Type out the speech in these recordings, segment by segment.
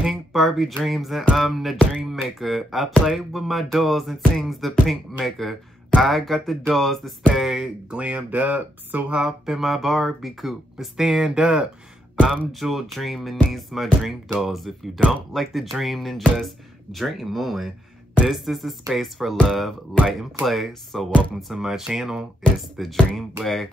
pink Barbie dreams and I'm the dream maker. I play with my dolls and sings the pink maker. I got the dolls to stay glammed up. So hop in my Barbie coupe and stand up. I'm Jul dreaming these my dream dolls. If you don't like the dream, then just dream on. This is a space for love, light, and play. So welcome to my channel. It's the Dream Way.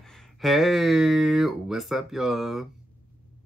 Hey, what's up, y'all?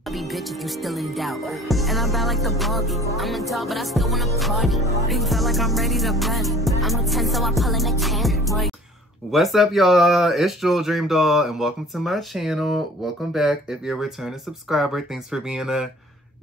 Be bitch if you still in doubt. And I'm bad like the Barbie. I'm a doll, but I still wanna party. Ain't felt like I'm ready to bend. I'm a 10, so I pull in a 10. Like What's up, y'all? It's Jul Dream Doll, and welcome to my channel. Welcome back if you're a returning subscriber. Thanks for being a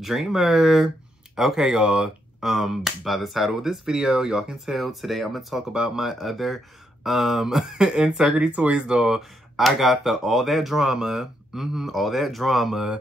dreamer. Okay, y'all. Um, by the title of this video, y'all can tell today I'm gonna talk about my other um Integrity Toys doll. I got the All That Drama, mm -hmm, All That Drama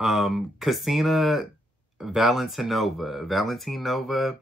um, Cassina Valentinova, Valentinova,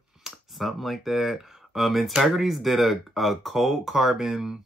something like that. Um, Integrities did a, a cold carbon,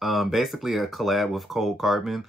um, basically a collab with cold carbon.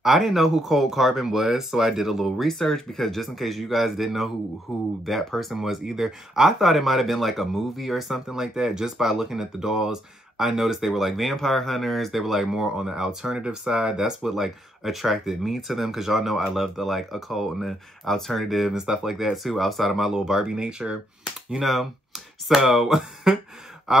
I didn't know who Cold Carbon was, so I did a little research because just in case you guys didn't know who, who that person was either, I thought it might have been like a movie or something like that just by looking at the dolls. I noticed they were like vampire hunters. They were like more on the alternative side. That's what like attracted me to them because y'all know I love the like occult and the alternative and stuff like that too outside of my little Barbie nature, you know? So I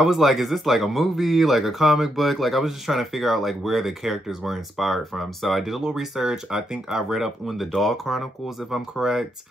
was like, is this like a movie, like a comic book? Like I was just trying to figure out like where the characters were inspired from. So I did a little research. I think I read up on the Doll Chronicles, if I'm correct.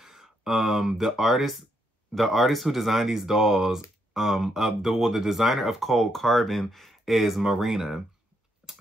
Um, the artist, the artist who designed these dolls um uh, the well the designer of cold carbon is marina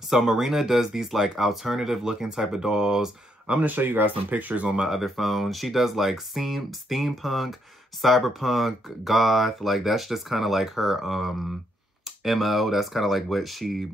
so marina does these like alternative looking type of dolls i'm gonna show you guys some pictures on my other phone she does like steam steampunk cyberpunk goth like that's just kind of like her um mo that's kind of like what she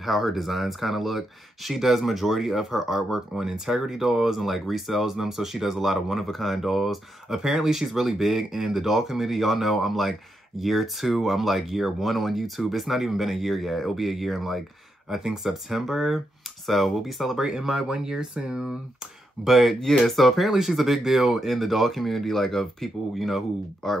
how her designs kind of look. She does majority of her artwork on Integrity dolls and like resells them. So she does a lot of one-of-a-kind dolls. Apparently she's really big in the doll community. Y'all know I'm like year two. I'm like year one on YouTube. It's not even been a year yet. It'll be a year in like, I think September. So we'll be celebrating my one year soon. But yeah, so apparently she's a big deal in the doll community, like of people, you know, who are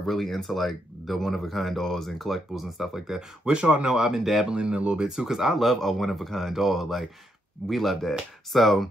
really into like the one-of-a-kind dolls and collectibles and stuff like that. Which y'all know I've been dabbling in a little bit too, because I love a one-of-a-kind doll. Like, we love that. So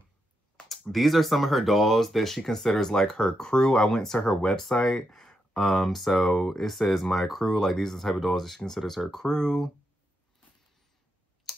these are some of her dolls that she considers like her crew. I went to her website um, so it says my crew, like these are the type of dolls that she considers her crew.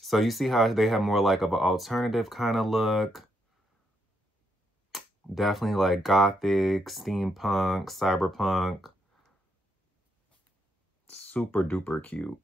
So you see how they have more like of an alternative kind of look. Definitely like gothic, steampunk, cyberpunk. Super duper cute.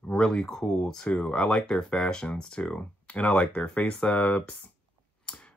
Really cool too. I like their fashions too. And I like their face ups.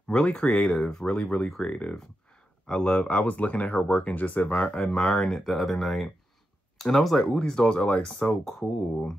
Really creative, really, really creative. I love, I was looking at her work and just admiring it the other night. And I was like, ooh, these dolls are like so cool.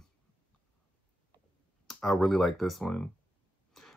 I really like this one.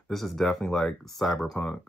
This is definitely like cyberpunk.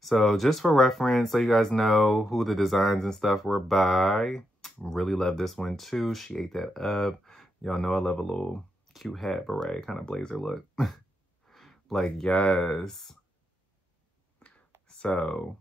So just for reference, so you guys know who the designs and stuff were by. Really love this one too. She ate that up. Y'all know I love a little cute hat beret kind of blazer look. Like, yes. So,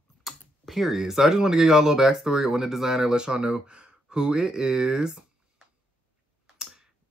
period. So I just want to give y'all a little backstory on the designer, let y'all know who it is.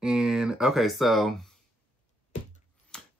And, okay, so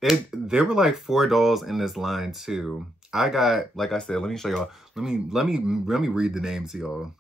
it there were like four dolls in this line too. I got, like I said, let me show y'all. Let me, let me, let me read the names y'all.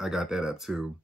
I got that up too.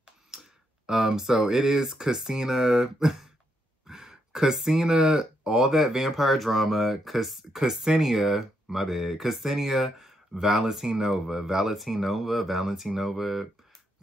Um, so it is Cassina, Cassina all that vampire drama, Cas Cassinia, my bad, Cassinia Valentinova, Valentinova, Valentinova.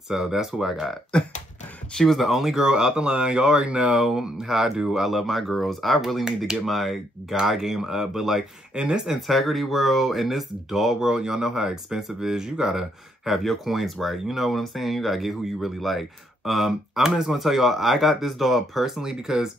So that's who I got. she was the only girl out the line. Y'all already know how I do. I love my girls. I really need to get my guy game up. But like in this integrity world, in this doll world, y'all know how expensive it is. You gotta have your coins right. You know what I'm saying? You gotta get who you really like. Um, I'm just gonna tell y'all, I got this doll personally because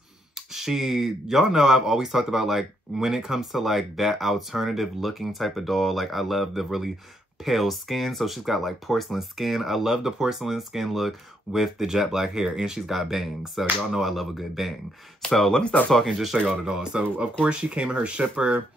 she y'all know I've always talked about like when it comes to like that alternative looking type of doll like I love the really pale skin so she's got like porcelain skin I love the porcelain skin look with the jet black hair and she's got bangs so y'all know I love a good bang so let me stop talking and just show y'all the doll so of course she came in her shipper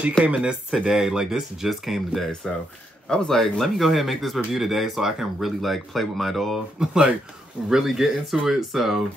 she came in this today. Like this just came today. So I was like, let me go ahead and make this review today so I can really like play with my doll. like really get into it. So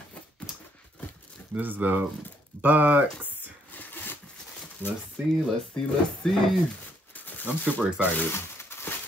this is the box. Let's see, let's see, let's see. I'm super excited.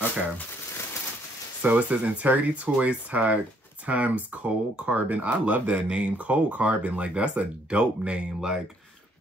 Okay. So it says Integrity Toys tag times Cold Carbon. I love that name, Cold Carbon. Like that's a dope name. Like,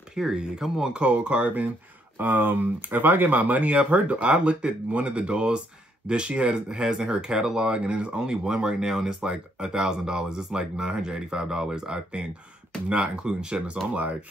period. Come on, Cold Carbon. Um, if I get my money up, her I looked at one of the dolls that she has has in her catalog, and there's only one right now, and it's like a thousand dollars. It's like nine hundred eighty five dollars, I think, not including shipment. So I'm like,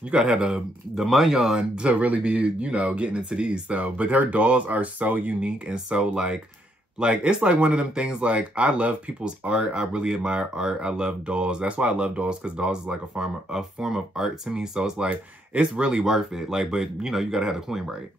you gotta have the the money on to really be, you know, getting into these. So, but her dolls are so unique and so like like it's like one of them things like I love people's art. I really admire art. I love dolls. That's why I love dolls because dolls is like a form of, a form of art to me. So it's like it's really worth it. Like, but you know, you gotta have the coin right.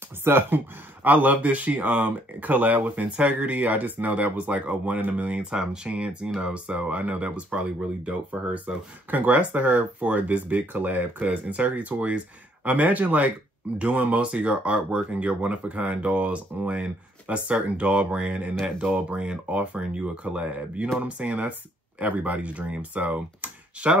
So I love this. She um collab with Integrity. I just know that was like a one in a million time chance, you know. So I know that was probably really dope for her. So congrats to her for this big collab because Integrity Toys. Imagine like doing most of your artwork and your one of a kind dolls on a certain doll brand and that doll brand offering you a collab. You know what I'm saying? That's everybody's dream. So shout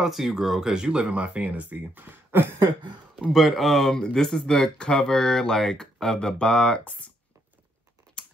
out to you, girl, because you live in my fantasy. but um, this is the cover like of the box.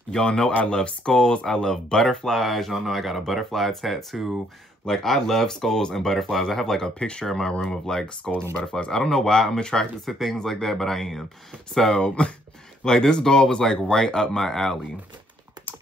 Y'all know I love skulls. I love butterflies. Y'all know I got a butterfly tattoo. Like, I love skulls and butterflies. I have, like, a picture in my room of, like, skulls and butterflies. I don't know why I'm attracted to things like that, but I am. So, Like this doll was like right up my alley.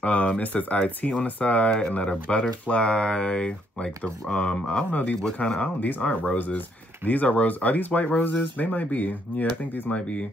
Um, it says IT on the side, another butterfly, like the, um, I don't know what kind of, I don't, these aren't roses. These are rose, are these white roses? They might be. Yeah, I think these might be,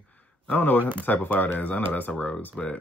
I don't know what type of flower that is. I know that's a rose, but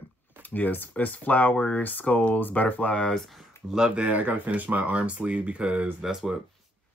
yes, it's, it's flowers, skulls, butterflies. Love that. I gotta finish my arm sleeve because that's what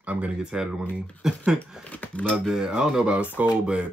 I'm gonna get tatted on me. Love that. I don't know about skull, but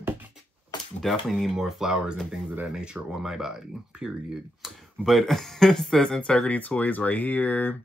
definitely need more flowers and things of that nature on my body, period. But it says Integrity Toys right here.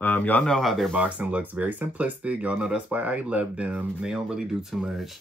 Um, y'all know how their boxing looks very simplistic. Y'all know that's why I love them. They don't really do too much.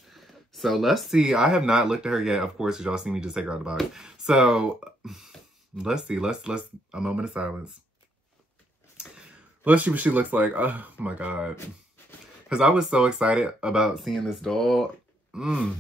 So let's see. I have not looked at her yet, of course, because y'all see me just take her out of the box. So let's see. Let's, let's, a moment of silence. Let's see what she looks like. Oh my God. Because I was so excited about seeing this doll. Mmm.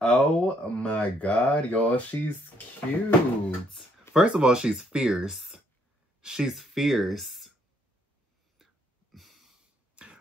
Oh my god, y'all, she's cute. First of all, she's fierce. She's fierce.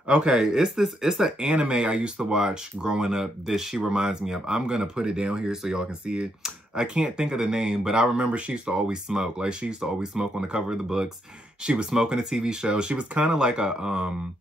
Okay, it's this, it's an anime I used to watch growing up that she reminds me of. I'm gonna put it down here so y'all can see it. I can't think of the name, but I remember she used to always smoke. Like she used to always smoke on the cover of the books. She was smoking a TV show. She was kind of like a, um,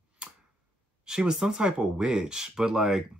she was some type of witch, but like,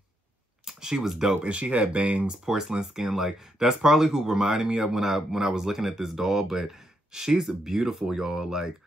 she was dope and she had bangs porcelain skin like that's probably who reminded me of when i when i was looking at this doll but she's beautiful y'all like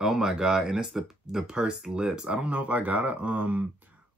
oh my god and it's the the pursed lips. I don't know if i got a um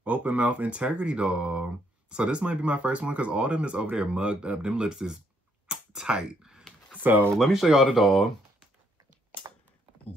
open mouth integrity doll so this might be my first one because all them is over there mugged up. Them lips is tight. So let me show y'all the doll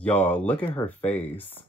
y'all look at her face.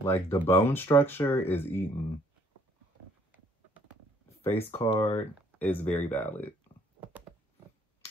Like the bone structure is eaten. Face card is very valid.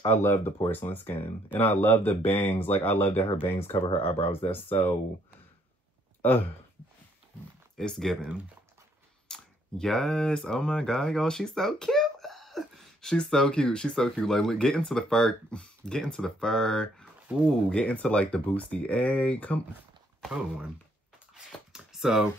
I love the porcelain skin. And I love the bangs. Like, I love that her bangs cover her eyebrows. That's so... Ugh. It's given. Yes. Oh my god, y'all. She's so cute. She's so cute. She's so cute. Like, get into the fur. Get into the fur. Ooh, get into, like, the boosty egg. Come... Hold on. So,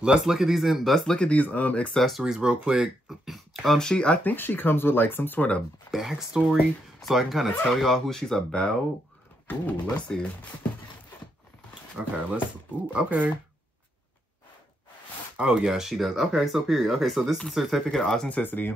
let's look at these in let's look at these um accessories real quick um she i think she comes with like some sort of backstory so i can kind of tell y'all who she's about Ooh, let's see okay let's Ooh, okay oh yeah she does okay so period okay so this is certificate of authenticity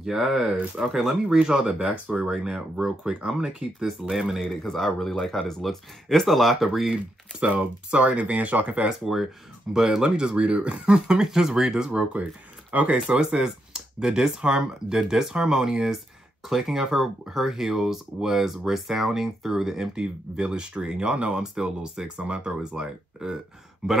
Yes. Okay, let me read y'all the backstory right now real quick. I'm going to keep this laminated because I really like how this looks. It's a lot to read, so sorry in advance. Y'all can fast forward, but let me just read it. let me just read this real quick. Okay, so it says, the, disharm the disharmonious clicking of her, her heels was resounding through the empty village street. And y'all know I'm still a little sick, so my throat is like, Ugh. but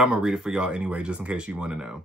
I'm to read it for y'all anyway, just in case you want to know.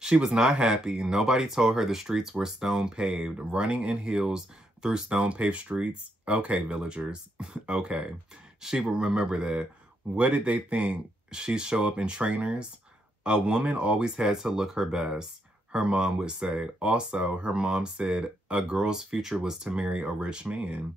She was not happy. Nobody told her the streets were stone paved. Running in heels through stone paved streets. Okay, villagers. okay. She would remember that. What did they think? She'd show up in trainers? A woman always had to look her best, her mom would say. Also, her mom said a girl's future was to marry a rich man.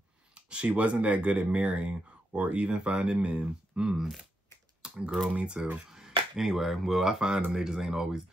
She wasn't that good at marrying or even finding men. Mm. Girl, me too. Anyway, well, I find them. They just ain't always.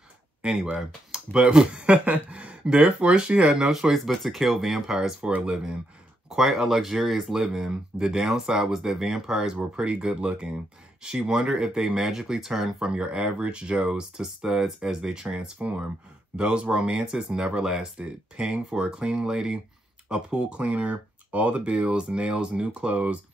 Anyway, but therefore she had no choice but to kill vampires for a living. Quite a luxurious living. The downside was that vampires were pretty good looking. She wondered if they magically turned from your average Joes to studs as they transform. Those romances never lasted. Paying for a cleaning lady, a pool cleaner, all the bills, nails, new clothes.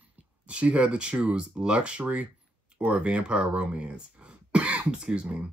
She had to choose luxury or a vampire romance. Excuse me.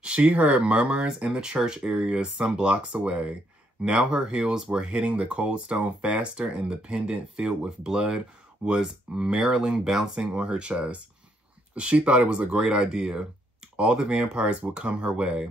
She heard murmurs in the church area some blocks away. Now her heels were hitting the cold stone faster and the pendant filled with blood was Marilyn bouncing on her chest. She thought it was a great idea. All the vampires would come her way.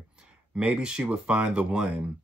Maybe she would find the one.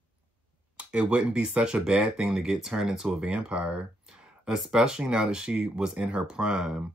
It wouldn't be such a bad thing to get turned into a vampire, especially now that she was in her prime.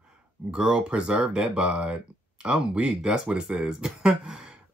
Girl, preserve that bod. I'm weak, that's what it says.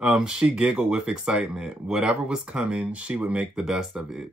um, she giggled with excitement. Whatever was coming, she would make the best of it.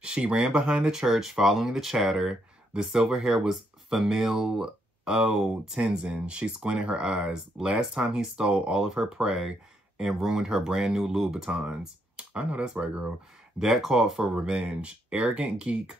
She ran behind the church, following the chatter. The silver hair was Famil Oh Tenzin, she squinted her eyes. Last time he stole all of her prey and ruined her brand new Louboutins. I know that's right, girl. That called for revenge. Arrogant geek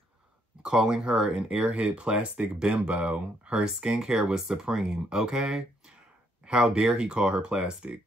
calling her an airhead plastic bimbo. Her skincare was supreme, okay? How dare he call her plastic?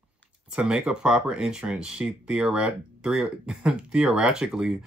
To make a proper entrance, she theoret theoretically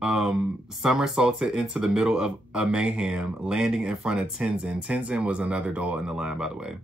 um, somersaulted into the middle of a mayhem, landing in front of Tenzin. Tenzin was another doll in the line, by the way.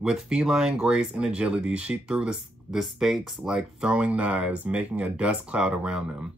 With feline grace and agility, she threw the, the stakes like throwing knives, making a dust cloud around them.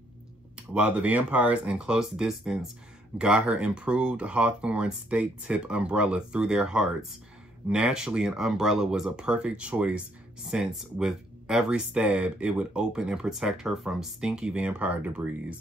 While the vampires in close distance got her improved hawthorn stake tip umbrella through their hearts. Naturally, an umbrella was a perfect choice since with every stab, it would open and protect her from stinky vampire debris.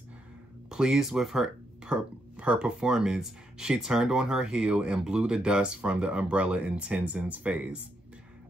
Pleased with her, her, her performance, she turned on her heel and blew the dust from the umbrella in Tenzin's face.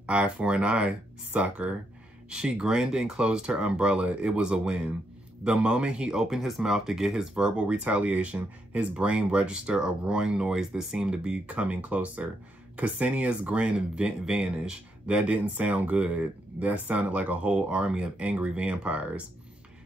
Eye for an eye, sucker. She grinned and closed her umbrella. It was a win. The moment he opened his mouth to get his verbal retaliation, his brain registered a roaring noise that seemed to be coming closer. Ksenia's grin vanished. That didn't sound good. That sounded like a whole army of angry vampires.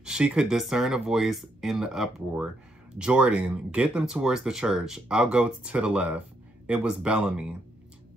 She could discern a voice in the uproar. Jordan, get them towards the church. I'll go to the left. It was Bellamy.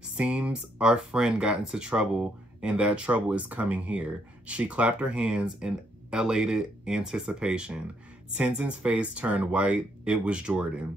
Seems our friend got into trouble and that trouble is coming here. She clapped her hands in elated anticipation. Tenzin's face turned white. It was Jordan.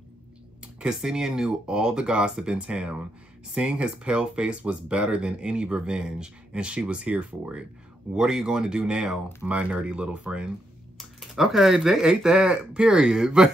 Cassinia knew all the gossip in town. Seeing his pale face was better than any revenge, and she was here for it. What are you going to do now, my nerdy little friend? Okay, they ate that, period. But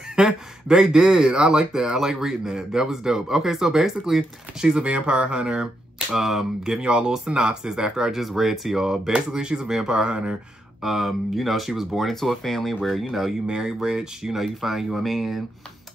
they did. I like that. I like reading that. That was dope. Okay, so basically, she's a vampire hunter. Um, giving y'all a little synopsis after I just read to y'all. Basically, she's a vampire hunter. Um, you know, she was born into a family where, you know, you marry rich, you know, you find you a man.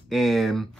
And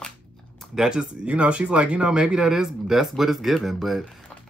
that just, you know, she's like, you know, maybe that is, that's what it's given. But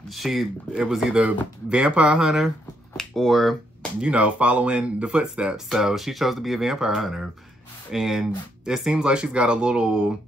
she, it was either vampire hunter or you know, following the footsteps. So she chose to be a vampire hunter. And it seems like she's got a little,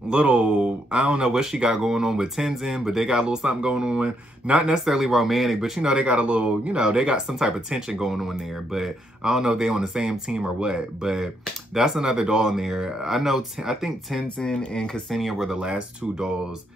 little, I don't know what she got going on with Tenzin, but they got a little something going on. Not necessarily romantic, but you know, they got a little, you know, they got some type of tension going on there. But I don't know if they on the same team or what. But that's another doll in there. I know, I think Tenzin and Ksenia were the last two dolls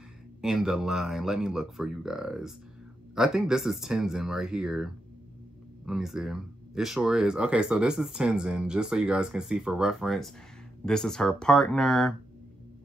in the line. Let me look for you guys. I think this is Tenzin right here. Let me see. It sure is. Okay, so this is Tenzin, just so you guys can see for reference. This is her partner,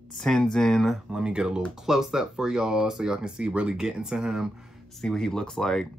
Tenzin. Let me get a little close up for y'all so y'all can see really get into him, see what he looks like.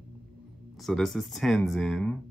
So this is Tenzin.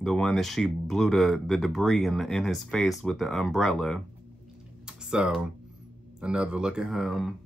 The one that she blew the, the debris in, the, in his face with the umbrella. So another look at him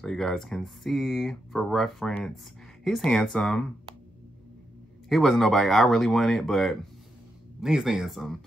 so you guys can see for reference. He's handsome. he wasn't nobody I really wanted, but he's handsome.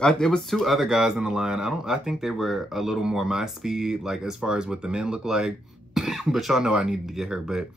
I, there was two other guys in the line. I don't. I think they were a little more my speed, like as far as what the men look like. but y'all know I needed to get her. But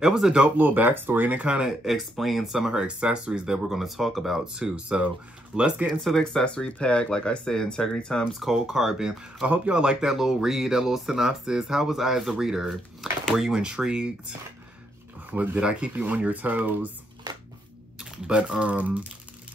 it was a dope little backstory, and it kind of explained some of her accessories that we're going to talk about too. So let's get into the accessory pack. Like I said, Integrity Times Cold Carbon. I hope y'all like that little read, that little synopsis. How was I as a reader? Were you intrigued? Did I keep you on your toes? But um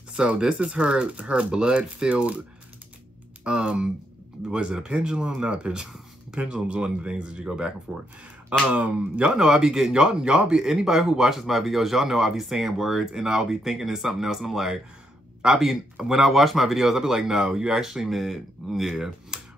so this is her her blood filled um was it a pendulum? Not a pendulum. Pendulum's one of the things that you go back and forth. Um, y'all know I be getting y'all y'all be anybody who watches my videos, y'all know I be saying words and I'll be thinking it's something else and I'm like, I be when I watch my videos, I'll be like, no, you actually meant yeah.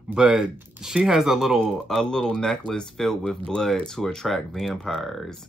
But she has a little a little necklace filled with blood to attract vampires.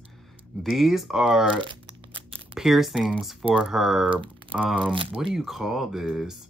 These are piercings for her um, what do you call this?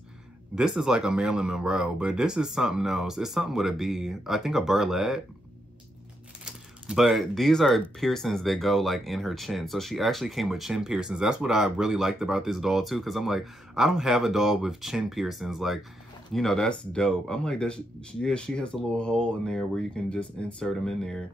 This is like a Marilyn Monroe, but this is something else. It's something with a B. I think a burlette. But these are piercings that go like in her chin. So she actually came with chin piercings. That's what I really liked about this doll too. Cause I'm like, I don't have a doll with chin piercings. Like, you know, that's dope. I'm like, that's, yeah, she has a little hole in there where you can just insert them in there.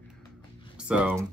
So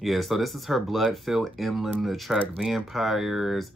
yeah, so this is her blood-filled emblem to attract vampires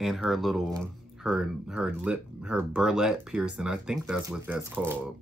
and her little her her lip her burlette piercing. I think that's what that's called.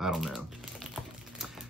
I don't know.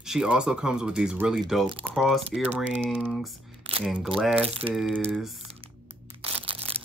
She also comes with these really dope cross earrings and glasses.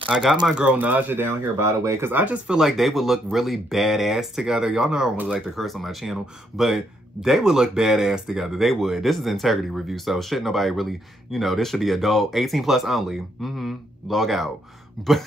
I got my girl Naja down here, by the way, because I just feel like they would look really badass together. Y'all know I don't like to curse on my channel, but they would look badass together. They would. This is integrity review, so shit nobody really, you know, this should be adult, 18 plus only. Mm-hmm. Log out. But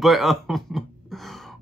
but um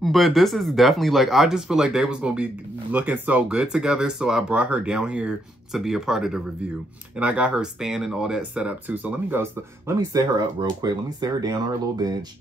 but this is definitely like I just feel like they was gonna be looking so good together. So I brought her down here to be a part of the review. And I got her stand and all that set up too. So let me go let me set her up real quick. Let me set her down on her little bench.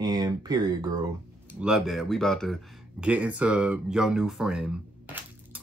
And period, girl. Love that. We about to get into your new friend.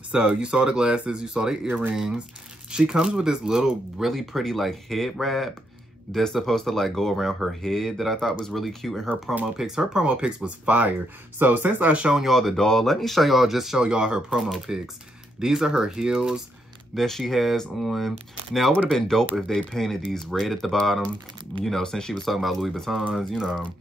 So you saw the glasses, you saw the earrings. She comes with this little really pretty like head wrap that's supposed to like go around her head that I thought was really cute in her promo pics. Her promo pics was fire. So since I've shown y'all the doll, let me show y'all, just show y'all her promo pics. These are her heels that she has on. Now, it would have been dope if they painted these red at the bottom, you know, since she was talking about Louis Vuittons, you know.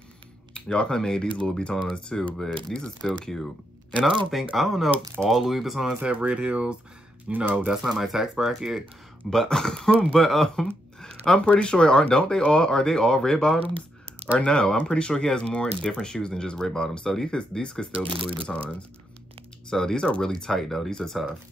Y'all could have made these Louis Vuittons too, but these are still cute. And I don't think, I don't know if all Louis Vuittons have red heels. You know, that's not my tax bracket. But, but, um, I'm pretty sure aren't don't they all are they all red bottoms? Or no, I'm pretty sure he has more different shoes than just red bottoms. So these could, these could still be Louis Vuittons. So these are really tight though. These are tough.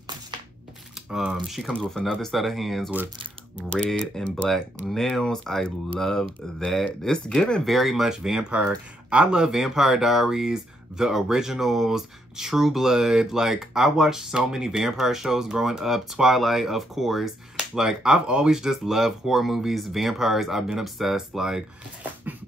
Um, she comes with another set of hands with red and black nails. I love that. It's given very much vampire. I love Vampire Diaries, the originals, True Blood. Like I watched so many vampire shows growing up. Twilight, of course. Like, I've always just loved horror movies, vampires. I've been obsessed. Like,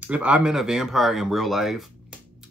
if I met a vampire in real life,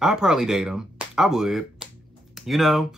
I'd probably date him. I would. You know?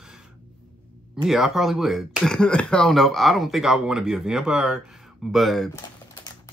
Yeah, I probably would. I don't know. I don't think I would want to be a vampire, but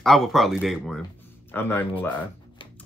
I would probably date one. I'm not even gonna lie.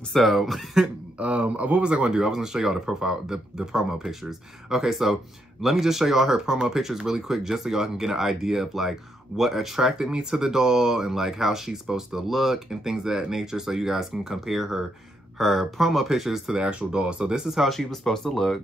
So, um, what was I gonna do? I was gonna show y'all the profile, the, the promo pictures. Okay, so let me just show y'all her promo pictures really quick, just so y'all can get an idea of like what attracted me to the doll and like how she's supposed to look and things of that nature so you guys can compare her her promo pictures to the actual doll. So this is how she was supposed to look.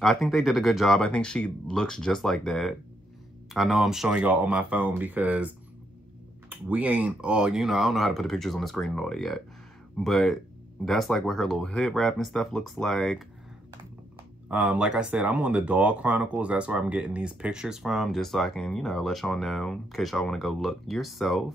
I think they did a good job. I think she looks just like that. I know I'm showing y'all on my phone because we ain't all, you know, I don't know how to put the pictures on the screen and all that yet. But that's like what her little hood wrap and stuff looks like. Um, like I said, I'm on the Doll Chronicles. That's where I'm getting these pictures from, just so I can, you know, let y'all know in case y'all want to go look yourself.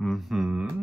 Mm-hmm.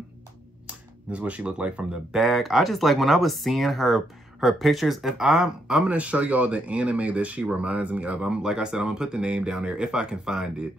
This is what she looked like from the back. I just like when I was seeing her her pictures. If I'm I'm gonna show y'all the anime that she reminds me of. I'm like I said, I'm gonna put the name down there if I can find it.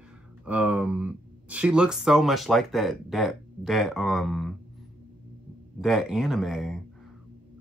Um, she looks so much like that that that um that anime.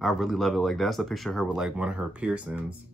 I really love it. Like that's a picture of her with like one of her piercings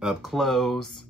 up close.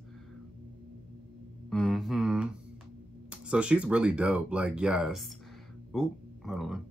Mm-hmm. So she's really dope. Like, yes. Oop, hold on.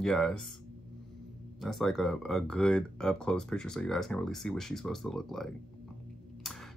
Yes. That's like a, a good up close picture so you guys can really see what she's supposed to look like.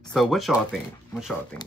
So what y'all think? What y'all think?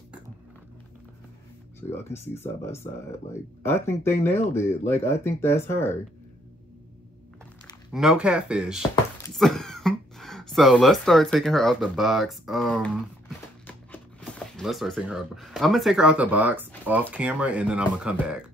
So y'all can see side by side. Like, I think they nailed it. Like, I think that's her. No catfish. So, so let's start taking her out the box. Um, let's start taking her out. I'm gonna take her out the box off camera and then I'm gonna come back.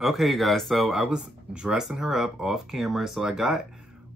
Okay, you guys, so I was dressing her up off camera. So I got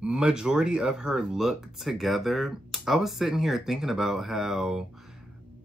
majority of her look together. I was sitting here thinking about how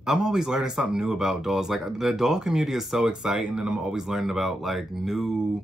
I'm always learning something new about dolls. Like the doll community is so exciting and I'm always learning about like new,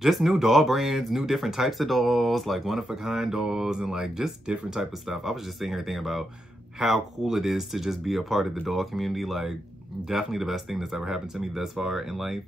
just new doll brands, new different types of dolls, like one of a kind dolls and like just different type of stuff. I was just sitting here thinking about how cool it is to just be a part of the doll community. Like definitely the best thing that's ever happened to me thus far in life.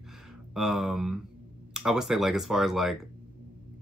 Um, I would say like as far as like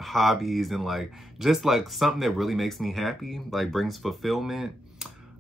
hobbies and like just like something that really makes me happy, like brings fulfillment.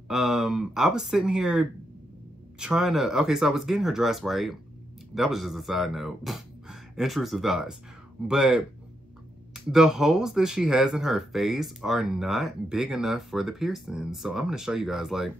Um, I was sitting here trying to okay, so I was getting her dressed right. That was just a side note. Intrusive thoughts. But the holes that she has in her face are not big enough for the piercing. So I'm gonna show you guys like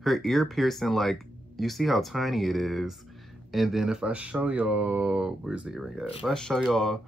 her ear piercing, like you see how tiny it is. And then if I show y'all, where's the earring at? If I show y'all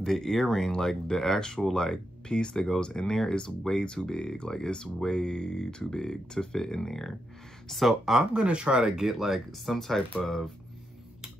the earring, like the actual like piece that goes in there is way too big. Like it's way too big to fit in there. So I'm gonna try to get like some type of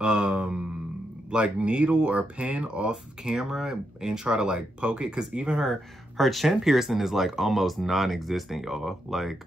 um like needle or pin off camera and try to like poke it because even her her chin piercing is like almost non-existent y'all. Like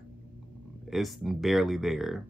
it's barely there.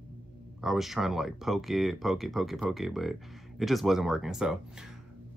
I was trying to like poke it poke it poke it poke it but it just wasn't working. So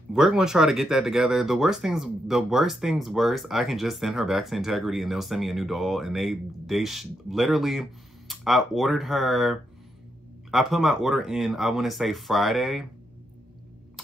we're gonna try to get that together. The worst things the worst things worse I can just send her back to integrity and they'll send me a new doll and they they literally I ordered her I put my order in I want to say Friday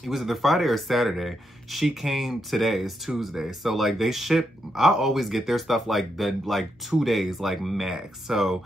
it was either Friday or Saturday. She came today, it's Tuesday. So like they ship, I always get their stuff like the like two days, like max. So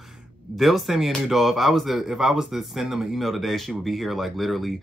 they'll send me a new doll. If I was to if I was to send them an email today, she would be here like literally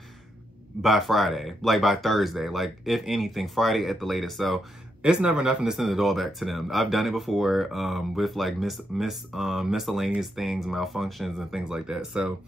by Friday, like by Thursday, like if anything, Friday at the latest. So it's never nothing to send the doll back to them. I've done it before um, with like miss, miss, um, miscellaneous things, malfunctions and things like that. So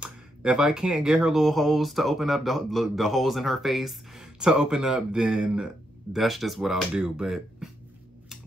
if I can't get her little holes to open up, the, the holes in her face to open up, then that's just what I'll do. But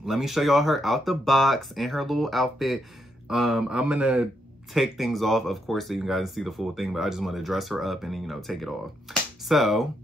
let me show y'all her out the box and her little outfit. Um, I'm going to take things off, of course, so you guys see the full thing, but I just want to dress her up and, you know, take it off. So,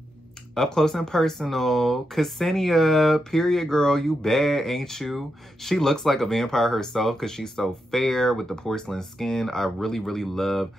up close and personal, Ksenia, period girl, you bad, ain't you? She looks like a vampire herself because she's so fair with the porcelain skin. I really, really love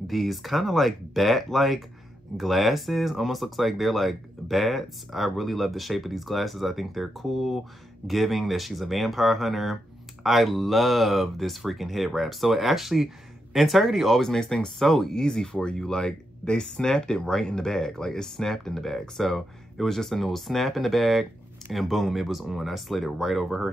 these kind of like bat-like glasses. Almost looks like they're like bats. I really love the shape of these glasses. I think they're cool, giving that she's a vampire hunter. I love this freaking head wrap. So it actually, Integrity always makes things so easy for you. Like they snapped it right in the bag. Like it snapped in the bag. So it was just a little snap in the bag and boom, it was on. I slid it right over her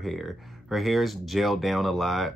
hair. Her hair is gelled down a lot.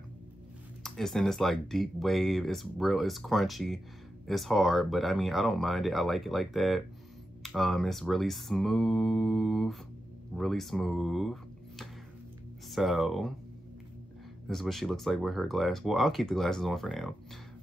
It's in this like deep wave. It's real, it's crunchy. It's hard, but I mean, I don't mind it. I like it like that. Um, it's really smooth, really smooth. So this is what she looks like with her glass. Well, I'll keep the glasses on for now.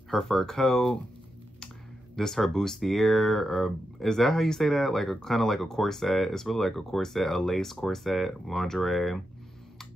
Her fur coat. This her bustier, or is that how you say that? Like a kind of like a corset. It's really like a corset, a lace corset, lingerie,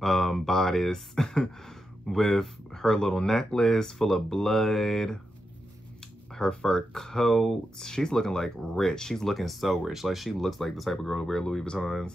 um, bodice. with her little necklace full of blood, her fur coat. She's looking like rich. She's looking so rich. Like she looks like the type of girl to wear Louis Vuittons.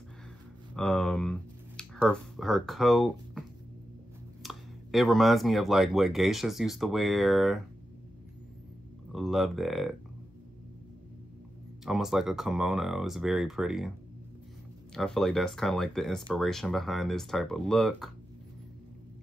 Um, her her coat. It reminds me of like what geishas used to wear. Love that. Almost like a kimono. It's very pretty. I feel like that's kind of like the inspiration behind this type of look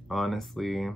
honestly.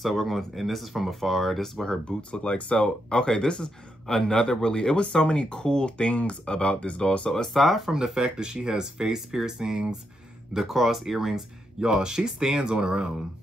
So we're going, and this is from afar. This is what her boots look like. So, okay, this is another really, it was so many cool things about this doll. So aside from the fact that she has face piercings, the cross earrings, y'all, she stands on her own.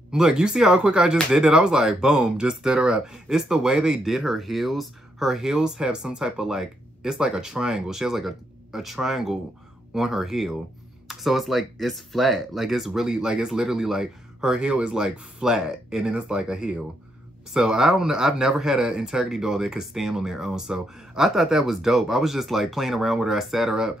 Look, you see how quick I just did it? I was like, boom, just stood her up. It's the way they did her heels. Her heels have some type of like, it's like a triangle. She has like a, a triangle on her heel. So it's like, it's flat. Like it's really, like it's literally like her heel is like flat and then it's like a heel. So I don't know. I've never had an integrity doll that could stand on their own. So I thought that was dope. I was just like playing around with her. I sat her up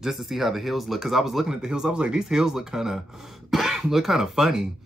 just to see how the heels look. Cause I was looking at the heels. I was like, these heels look kind of, look kind of funny.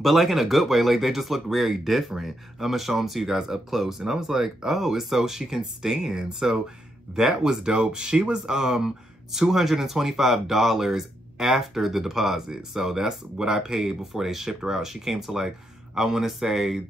But like in a good way, like they just look very different. I'm gonna show them to you guys up close. And I was like, oh, it's so she can stand. So that was dope. She was um $225 after the deposit. So that's what I paid before they shipped her out. She came to like I want to say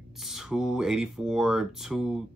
284, two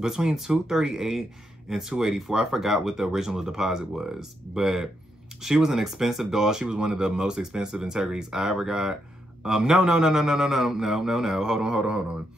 between 238 and 284. I forgot what the original deposit was, but she was an expensive doll. She was one of the most expensive integrities I ever got. Um, no, no, no, no, no, no, no, no, no, no. Hold on, hold on, hold on.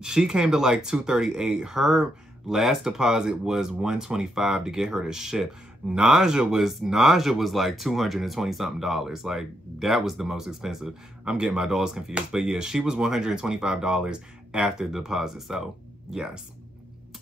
She came to like 238. Her last deposit was 125 to get her to ship. Naja was Naja was like 220 something dollars. Like that was the most expensive. I'm getting my dolls confused. But yeah, she was $125 after the deposit. So yes,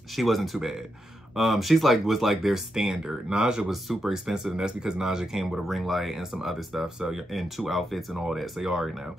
she wasn't too bad. Um, she's like, was like their standard. Naja was super expensive and that's because Naja came with a ring light and some other stuff. So, and two outfits and all that. So you already know.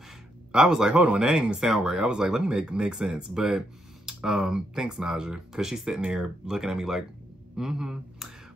I was like, hold on, that ain't even sound right. I was like, let me make, make sense. But, um, thanks Naja. Cause she's sitting there looking at me like, mm-hmm.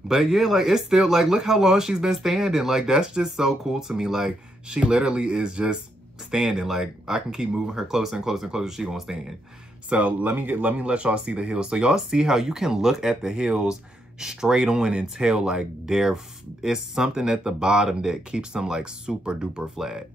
But yeah, like it's still like look how long she's been standing. Like that's just so cool to me. Like she literally is just standing. Like I can keep moving her closer and closer and closer. She gonna stand. So let me get let me let y'all see the heels. So y'all see how you can look at the heels straight on and tell like they're it's something at the bottom that keeps them like super duper flat.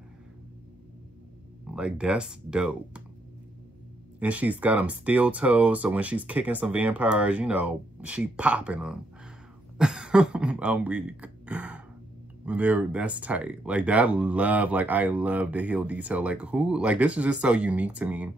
Like that's dope. And she's got them steel toes. So when she's kicking some vampires, you know, she popping them. I'm weak. There, that's tight. Like that love, like I love the heel detail. Like who, like this is just so unique to me.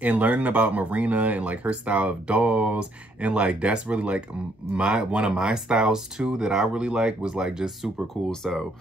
And learning about Marina and like her style of dolls and like that's really like my one of my styles too that I really like was like just super cool. So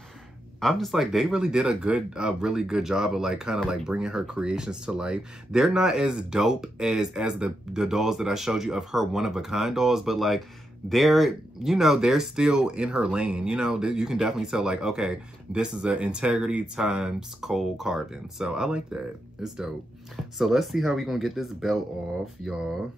I'm just like they really did a good, a really good job of like kind of like bringing her creations to life. They're not as dope as as the the dolls that I showed you of her one of a kind dolls, but like they're you know they're still in her lane you know you can definitely tell like okay this is an integrity times cold carbon. So i like that. It's dope. So let's see how we gonna get this belt off y'all.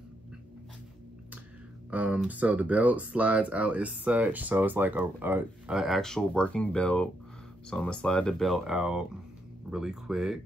Um so the belt slides out as such. So it's like a, a, a actual working belt. So i'm gonna slide the belt out really quick.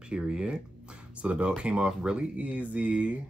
Period. So the belt came off really easy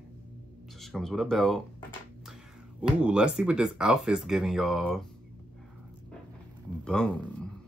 she comes with a belt. Ooh, let's see what this outfit's giving y'all. Boom.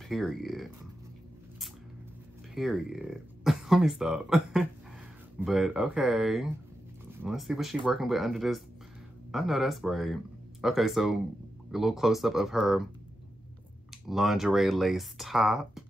Period. Period. Let me stop. but okay. Let's see what she's working with under this. I know that's right. Okay, so a little close up of her lingerie lace top.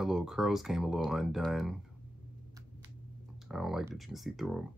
Her little curls came a little undone. I don't like that you can see through them.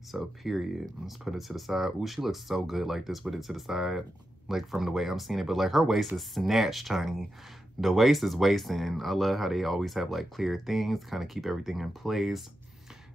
So period. Let's put it to the side. Ooh, she looks so good like this with it to the side. Like from the way I'm seeing it. But like her waist is snatched, honey. The waist is wasting. I love how they always have like clear things. Kind of keep everything in place.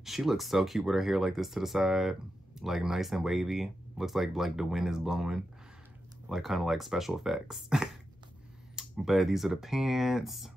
She looks so cute with her hair like this to the side. Like nice and wavy. Looks like like the wind is blowing. Like kind of like special effects. but these are the pants.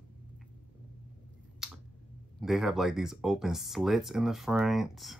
They have like these open slits in the front.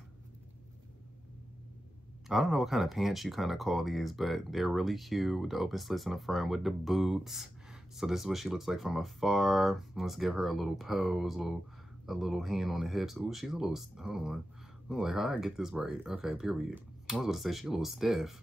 I don't know what kind of pants you kind of call these, but they're really cute with the open slits in the front with the boots. So this is what she looks like from afar. Let's give her a little pose, a little, a little hand on the hips. Ooh, she's a little, hold on. I'm like, how I get this right? Okay, period. I was going to say she's a little stiff,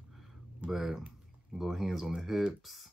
but little hands on the hips.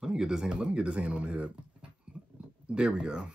Let me get this hand, let me get this hand on the hip. There we go.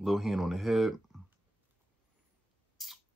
Little hand on the hip.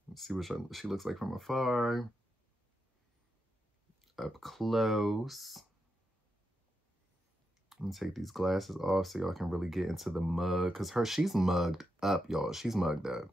Let's see what she looks like from afar. Up close. I'm gonna take these glasses off so y'all can really get into the mug. Cause her, she's mugged up, y'all. She's mugged up.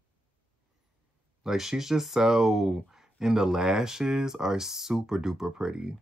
Like she's just so, and the lashes are super duper pretty.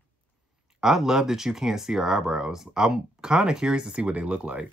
I love that you can't see her eyebrows. I'm kind of curious to see what they look like.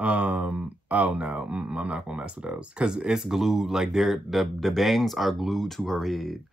Um, oh no, I'm not gonna mess with those because it's glued. Like they're the the bangs are glued to her head.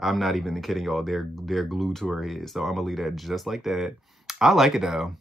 I'm not even kidding y'all. They're they're glued to her head. So I'm gonna leave that just like that. I like it though.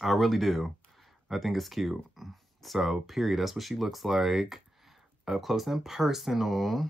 I really do. I think it's cute. So period. That's what she looks like up close and personal.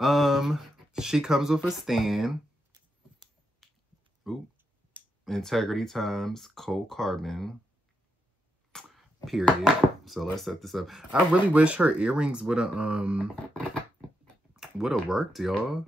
Um, she comes with a stand. Ooh. Integrity times cold carbon period. So let's set this up. I really wish her earrings would have um would have worked, y'all.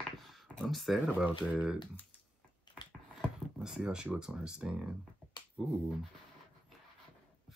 I'm sad about that. Let's see how she looks on her stand. Ooh.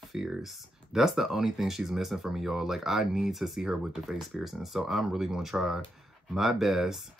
Fierce. That's the only thing she's missing from me, y'all. Like, I need to see her with the face piercing. So I'm really going to try my best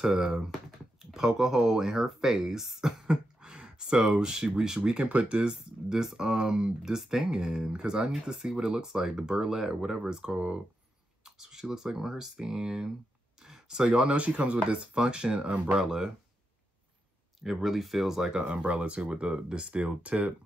to poke a hole in her face so she we should we can put this this um this thing in because I need to see what it looks like the burlap whatever it's called. So she looks like on her stand. So y'all know she comes with this function umbrella. It really feels like an umbrella too with the the steel tip.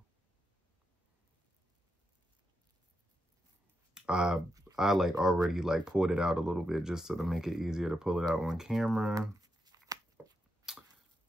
I I like already like pulled it out a little bit just so to make it easier to pull it out on camera.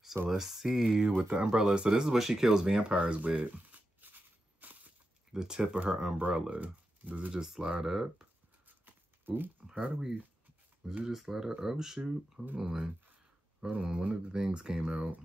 So let's see with the umbrella. So this is what she kills vampires with. The tip of her umbrella. Does it just slide up? Ooh, how do we, does it just slide up? Oh shoot, hold on. Hold on, one of the things came out.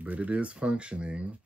But it is functioning.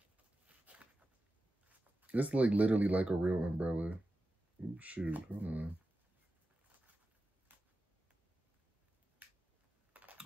It's like literally like a real umbrella. Ooh, shoot, hold on.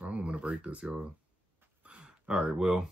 I'm gonna break this, y'all. All right, well.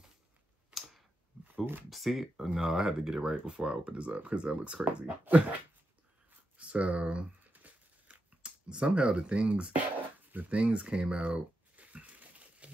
Ooh, see? No, I had to get it right before I open this up because that looks crazy. so somehow the things the things came out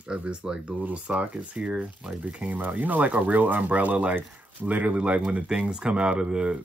of its like the little sockets here like they came out you know like a real umbrella like literally like when the things come out of the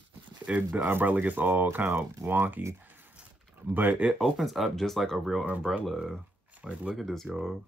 it, the umbrella gets all kind of wonky but it opens up just like a real umbrella like, look at this, y'all.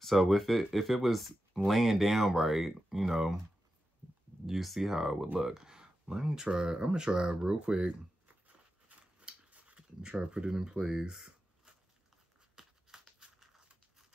So if it if it was laying down right, you know, you see how it would look. Let me try. I'm gonna try real quick. Try to put it in place.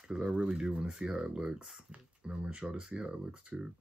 Because I really do want to see how it looks. And I want y'all to see how it looks too.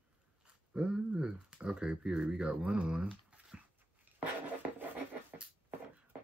Uh, okay, period. We got one on.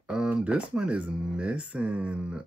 Um, this one is missing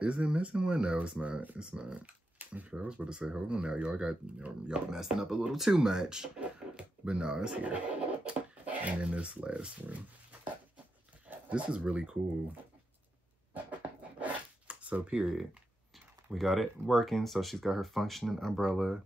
is it missing one? No, it's not. It's not. Okay, I was about to say, hold on now. Y'all got, y'all messing up a little too much. But no, it's here. And then this last one. This is really cool. So, period. We got it working. So, she's got her functioning umbrella.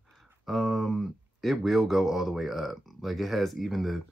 Um, It will go all the way up. Like, it has even the,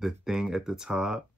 the thing at the top.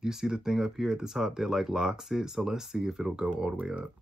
You see the thing up here at the top that, like, locks it? So, let's see if it'll go all the way up.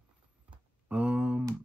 Um,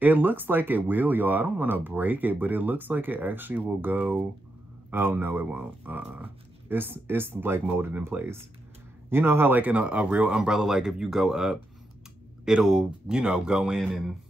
it looks like it will, y'all. I don't want to break it, but it looks like it actually will go. Oh no, it won't. Uh, it's it's like molded in place. You know how like in a, a real umbrella, like if you go up, it'll you know go in and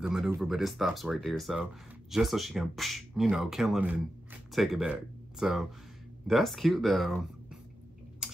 the maneuver, but it stops right there. So just so she can, you know, kill him and take it back. So that's cute though.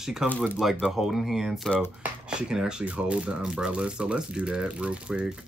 She comes with like the holding hand, so she can actually hold the umbrella. So let's do that real quick.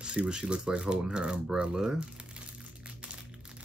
See what she looks like holding her umbrella.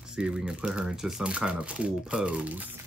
See if we can put her into some kind of cool pose.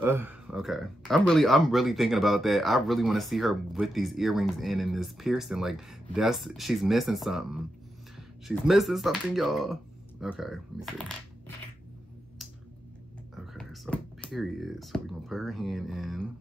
Uh, okay. I'm really, I'm really thinking about that. I really want to see her with these earrings in and this piercing. Like that's, she's missing something. She's missing something, y'all. Okay, let me see. Period. So we're gonna put her hand in.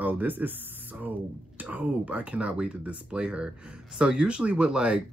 Oh, this is so dope. I cannot wait to display her. So usually with like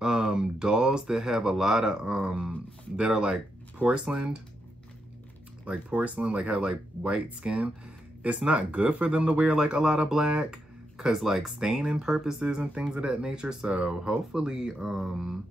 um dolls that have a lot of um that are like porcelain, like porcelain, like have like white skin, it's not good for them to wear like a lot of black because like staining purposes and things of that nature. So hopefully um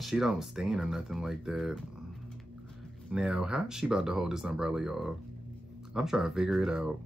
she don't stain or nothing like that. Now, how's she about to hold this umbrella, y'all? I'm trying to figure it out.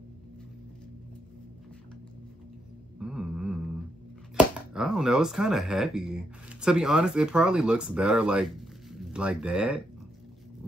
Mm, I don't know. It's kind of heavy. To be honest, it probably looks better like like that.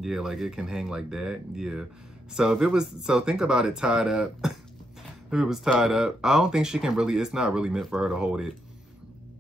Yeah, like it can hang like that. Yeah. So if it was, so think about it tied up. if it was tied up, I don't think she can really, it's not really meant for her to hold it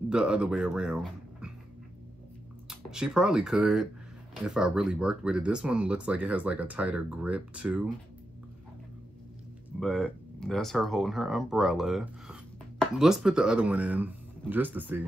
the other way around. She probably could if I really worked with it. This one looks like it has like a tighter grip too. But that's her holding her umbrella. Let's put the other one in just to see.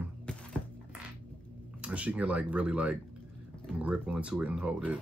And she can like really like grip onto it and hold it.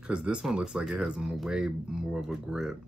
Cause this one looks like it has way more of a grip.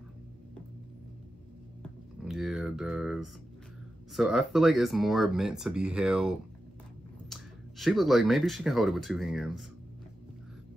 Yeah, it does. So I feel like it's more meant to be held. She looked like maybe she can hold it with two hands.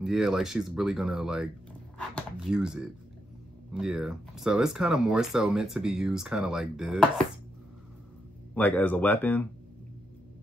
Yeah, like she's really gonna like use it. Yeah, so it's kind of more so meant to be used kind of like this. Like as a weapon.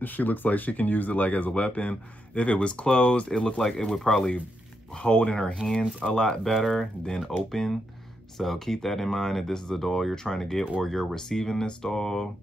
She looks like she can use it like as a weapon. If it was closed, it looked like it would probably hold in her hands a lot better than open. So keep that in mind if this is a doll you're trying to get or you're receiving this doll.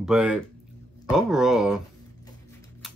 But overall,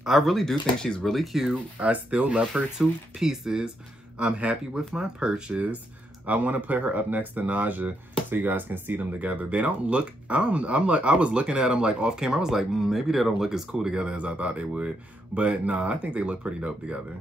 I really do think she's really cute. I still love her two pieces. I'm happy with my purchase. I want to put her up next to Naja so you guys can see them together. They don't look, I'm, I'm like, I was looking at them like off camera. I was like, mm, maybe they don't look as cool together as I thought they would. But nah, I think they look pretty dope together.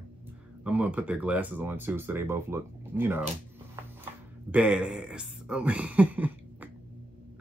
I'm gonna put their glasses on too so they both look, you know, badass.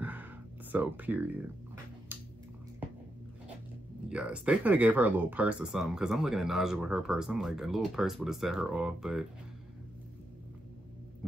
so period. Yes, they could have gave her a little purse or something because I'm looking at Naja with her purse. I'm like, a little purse would have set her off, but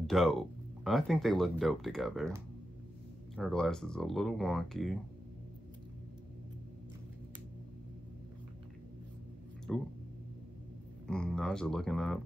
dope. I think they look dope together. Her glasses a little wonky. Ooh. Naja looking up.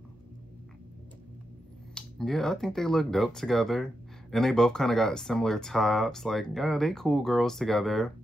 Yeah, I think they look dope together. And they both kind of got similar tops. Like, yeah, they cool girls together.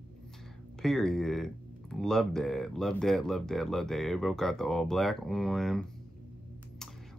Period. Love that. Love that, love that, love that. Both got the all black on.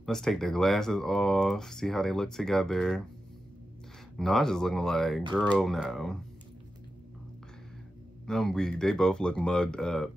Let's take the glasses off. See how they look together. Naja's looking like, girl, no. I'm. They both look mugged up.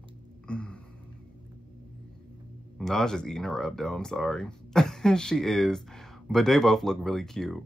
Naja's eating her up though, I'm sorry. she is. But they both look really cute.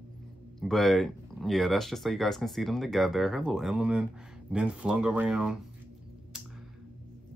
But yeah, that's just so you guys can see them together. Her little emblem then flung around.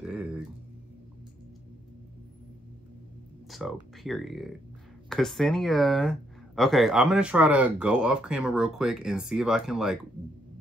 Dig. So, period. Ksenia. Okay, I'm going to try to go off camera real quick and see if I can, like,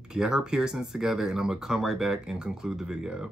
get her piercings together. And I'm going to come right back and conclude the video.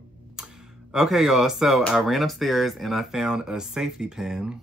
Okay, y'all. So, I ran upstairs and I found a safety pin.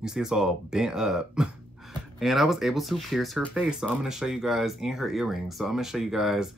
You see it's all bent up. and I was able to pierce her face. So, I'm going to show you guys in her earrings. So, I'm going to show you guys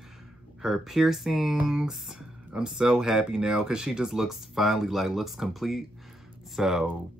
her piercings. I'm so happy now because she just looks finally like looks complete. So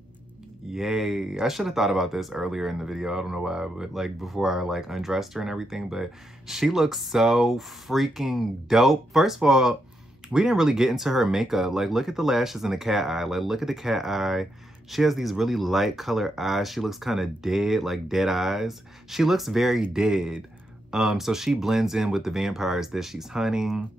yay. I should have thought about this earlier in the video. I don't know why, but like before I like undressed her and everything, but she looks so freaking dope. First of all, we didn't really get into her makeup. Like look at the lashes and the cat eye. Like look at the cat eye. She has these really light color eyes. She looks kind of dead, like dead eyes. She looks very dead. Um, so she blends in with the vampires that she's hunting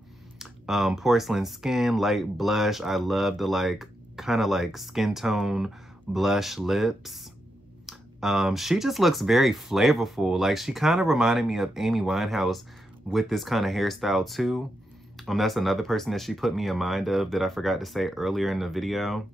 um, porcelain skin, light blush. I love the like, kind of like skin tone blush lips. Um, she just looks very flavorful. Like she kind of reminded me of Amy Winehouse with this kind of hairstyle too. Um, that's another person that she put me in mind of that I forgot to say earlier in the video.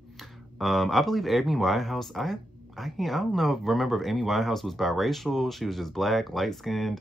Um, I believe Amy Winehouse, I I can't, I don't know, remember if Amy Winehouse was biracial. She was just black, light skinned.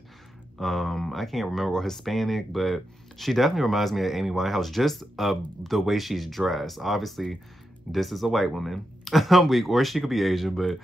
Um, I can't remember, or Hispanic, but she definitely reminds me of Amy Winehouse, just of the way she's dressed. Obviously, this is a white woman. I'm weak, or she could be Asian, but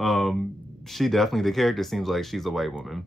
um, she definitely, the character seems like she's a white woman.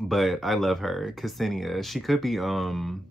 But I love her. Ksenia, she could be, um,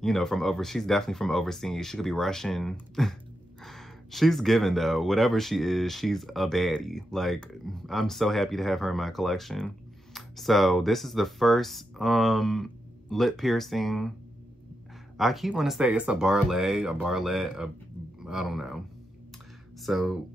you know, from over, she's definitely from overseas. She could be Russian. she's given though. Whatever she is, she's a baddie. Like, I'm so happy to have her in my collection. So this is the first um lip piercing. I keep wanting to say it's a barlet, a barlet, I don't know. So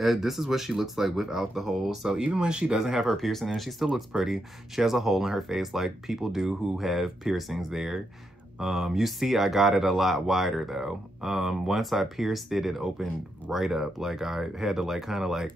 uh, this is what she looks like without the hole. So even when she doesn't have her piercing in, she still looks pretty. She has a hole in her face like people do who have piercings there. Um, you see I got it a lot wider though. Um, once I pierced it, it opened right up. Like I had to like kind of like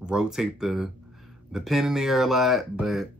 rotate the the pin in there a lot, but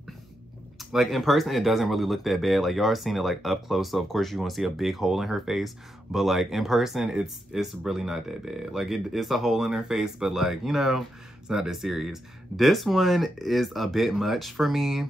like in person it doesn't really look that bad. Like y'all seen it like up close so of course you want to see a big hole in her face. But like in person it's it's really not that bad. Like it, it's a hole in her face but like you know it's not that serious. This one is a bit much for me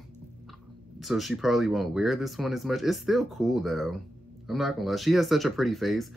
so she probably won't wear this one as much. It's still cool though. I'm not gonna lie. She has such a pretty face.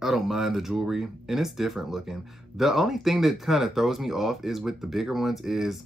I don't mind the jewelry and it's different looking. The only thing that kind of throws me off is with the bigger ones is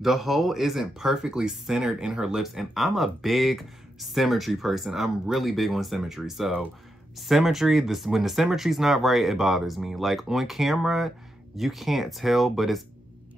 the hole isn't perfectly centered in her lips and I'm a big symmetry person. I'm really big on symmetry. So symmetry, this when the symmetry's not right, it bothers me. Like on camera, you can't tell, but it's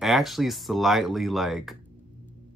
actually slightly like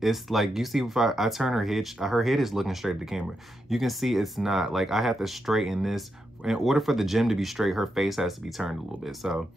it's like you see if I, I turn her head her head is looking straight at the camera you can see it's not like I have to straighten this in order for the gem to be straight her face has to be turned a little bit so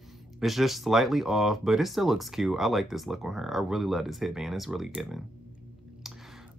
it's just slightly off, but it still looks cute. I like this look on her. I really love this headband. It's really giving.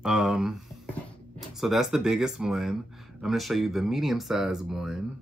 Um, so that's the biggest one. I'm gonna show you the medium size one.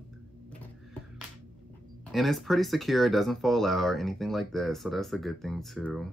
And it's pretty secure. It doesn't fall out or anything like that. So that's a good thing too.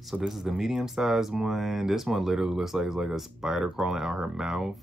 So this is the medium size one. This one literally looks like it's like a spider crawling out her mouth.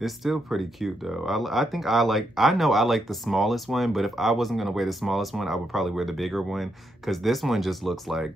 It's still pretty cute though. I, I think I like, I know I like the smallest one, but if I wasn't gonna wear the smallest one, I would probably wear the bigger one because this one just looks like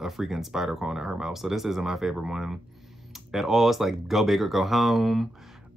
a freaking spider crawling out her mouth. So this isn't my favorite one at all. It's like go big or go home.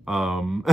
Um,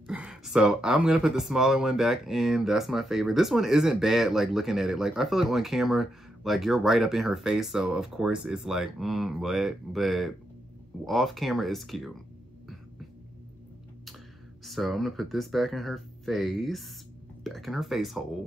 so I'm gonna put the smaller one back in. That's my favorite. This one isn't bad like looking at it. Like I feel like on camera, like you're right up in her face. So of course it's like, mm, what? But off camera it's cute. So I'm gonna put this back in her face, back in her face hole.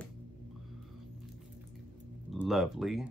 Lovely.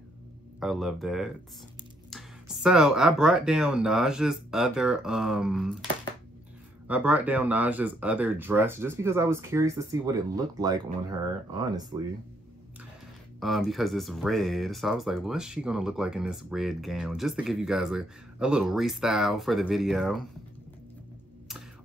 I love that. So I brought down Naja's other, um, I brought down Naja's other dress just because I was curious to see what it looked like on her, honestly. Um, because it's red. So I was like, what's she gonna look like in this red gown? Just to give you guys a, a little restyle for the video.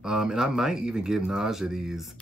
Um, and I might even give Naja these,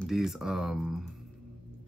these, um,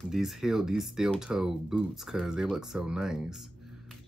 these heel, these steel toe boots because they look so nice.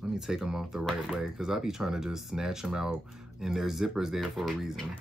Let me take them off the right way because I be trying to just snatch them out and their zippers there for a reason.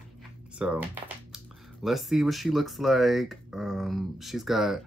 So let's see what she looks like. Um, she's got,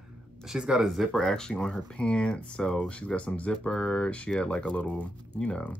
she's got a zipper actually on her pants. So she's got some zipper. She had like a little, you know,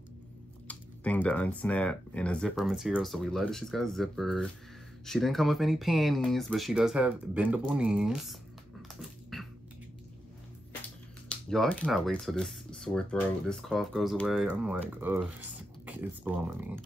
thing to unsnap in a zipper material. So we love it. She's got a zipper. She didn't come with any panties, but she does have bendable knees. Y'all, I cannot wait till this sore throat, this cough goes away. I'm like, ugh, it's blowing me.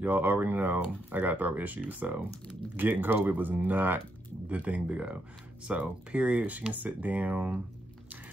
Y'all already know I got throat issues, so getting COVID was not the thing to go. So, period, she can sit down.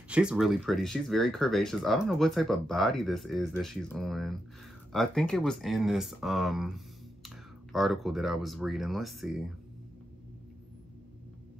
She's really pretty. She's very curvaceous. I don't know what type of body this is that she's on. I think it was in this, um, article that I was reading. Let's see.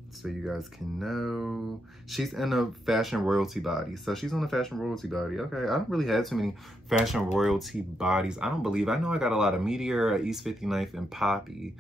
So you guys can know. She's in a fashion royalty body. So she's on a fashion royalty body. Okay, I don't really have too many fashion royalty bodies. I don't believe. I know I got a lot of Meteor, East 59th, and Poppy.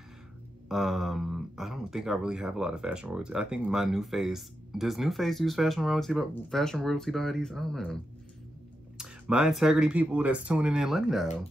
Um, I don't think I really have a lot of fashion royalty. I think my new face, does new face use fashion royalty, but fashion royalty bodies? I don't know. My integrity people that's tuning in, let me know.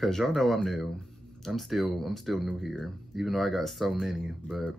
Cause y'all know I'm new. I'm still I'm still new here, even though I got so many, but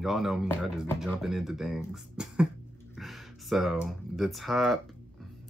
y'all know me, I just be jumping into things. so the top,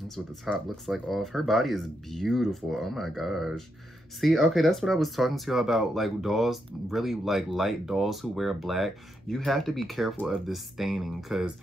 that's what the top looks like off. Her body is beautiful. Oh my gosh. See, okay, that's what I was talking to you about. Like dolls, really like light dolls who wear black. You have to be careful of this staining because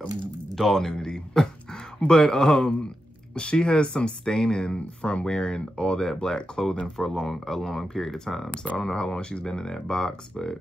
um, doll nudity. but um she has some staining from wearing all that black clothing for a long a long period of time. So i don't know how long she's been in that box but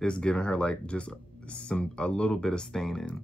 it's giving her like just some a little bit of staining.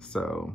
So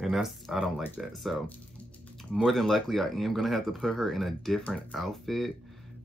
and that's i don't like that. So more than likely i am gonna have to put her in a different outfit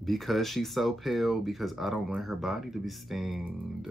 because she's so pale because i don't want her body to be stained.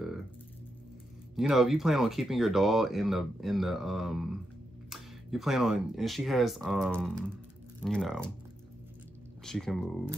You know if you plan on keeping your doll in the in the um you plan on, and she has, um, you know, she can move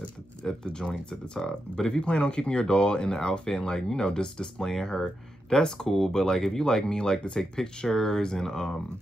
at the, at the joints at the top. But if you plan on keeping your doll in the outfit and like, you know, just displaying her, that's cool. But like, if you like me, like to take pictures and, um,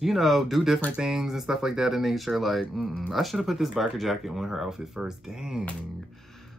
you know, do different things and stuff like that in nature, like, mm -mm. I should have put this biker jacket on her outfit first. Dang.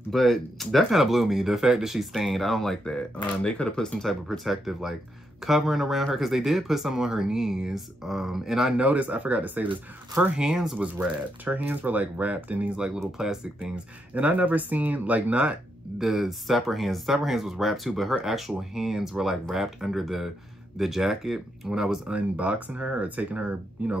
But that kind of blew me. The fact that she's stained, I don't like that. Um, they could have put some type of protective, like, covering around her because they did put some on her knees. Um, and I noticed, I forgot to say this, her hands was wrapped. Her hands were like wrapped in these like little plastic things. And I never seen, like, not the separate hands. Separate hands was wrapped too, but her actual hands were like wrapped under the the jacket when I was unboxing her or taking her, you know,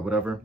whatever.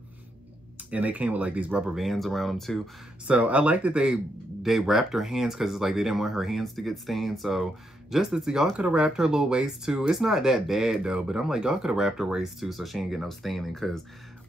And they came with like these rubber bands around them too. So I like that they they wrapped her hands because it's like they didn't want her hands to get stained. So just as y'all could have wrapped her little waist too. It's not that bad though, but I'm like, y'all could have wrapped her waist too so she ain't get no staining. Cause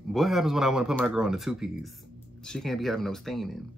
what happens when I want to put my girl in a two piece? She can't be having no staining.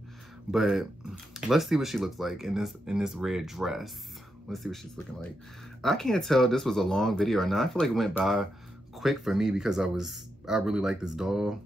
But let's see what she looks like in this in this red dress. Let's see what she's looking like. I can't tell this was a long video or not. I feel like it went by quick for me because I was I really like this doll.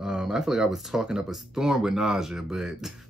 Um, I feel like I was talking up a storm with Naja, but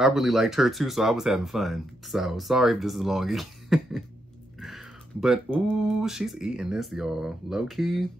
I really liked her too, so I was having fun. So sorry if this is long but ooh, she's eating this, y'all. Low key.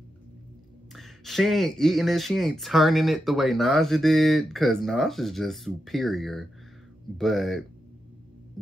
She ain't eating it. She ain't turning it the way Naja did. Because Naja's just superior. But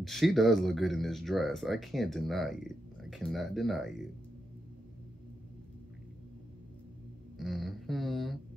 she does look good in this dress. I can't deny it. I cannot deny it. Mm-hmm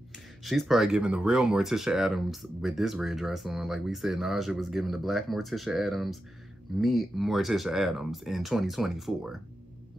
she's probably giving the real Morticia Addams with this red dress on. Like we said, Naja was giving the black Morticia Addams, me Morticia Addams in 2024,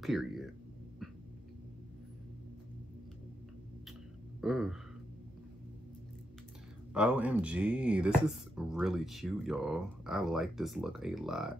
period. Ugh. OMG, this is really cute, y'all. I like this look a lot.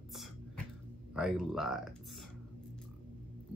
A lot.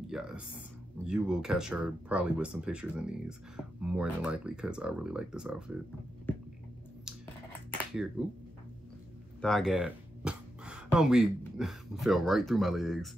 Yes you will catch her probably with some pictures in these more than likely because I really like this outfit. Here, ooh, thigh gap. um, we fell right through my legs.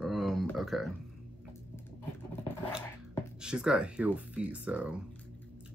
Um, okay. She's got heel feet, so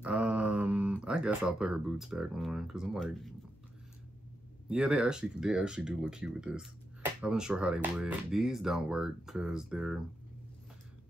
um, I guess I'll put her boots back on because I'm like, yeah, they actually they actually do look cute with this. I wasn't sure how they would. These don't work because they're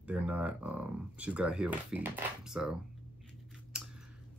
they're not, um, she's got heeled feet. So,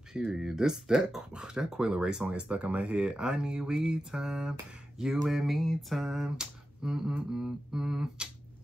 period. This, that, that Coi Leray song is stuck in my head. I need we time, you and me time. Mm -mm -mm -mm.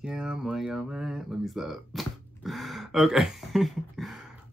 Yeah, my, yeah, man. Let me stop. okay.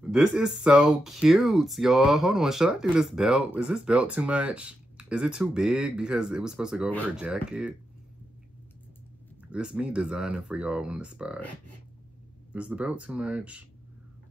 this is so cute, y'all. Hold on. Should I do this belt? Is this belt too much? Is it too big because it was supposed to go over her jacket? This me designing for y'all on the spot. Is the belt too much?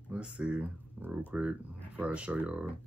Let's see real quick before I show y'all.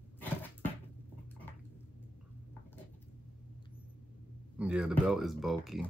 Yeah, the belt is bulky.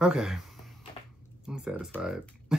Okay, I'm satisfied.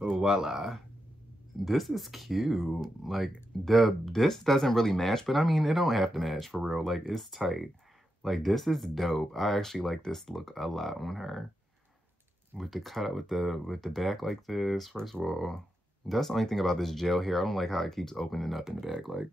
oh, voila. This is cute. Like the this doesn't really match, but I mean it don't have to match for real. Like it's tight. Like this is dope. I actually like this look a lot on her with the cut with the with the back like this. First of all, that's the only thing about this gel here. I don't like how it keeps opening up in the back, like,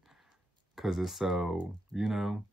cause it's so, you know,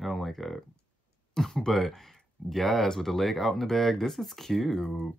I don't like it. but yes, with the leg out in the back, this is cute.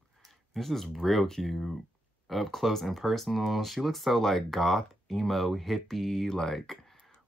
This is real cute. Up close and personal. She looks so like goth, emo, hippie, like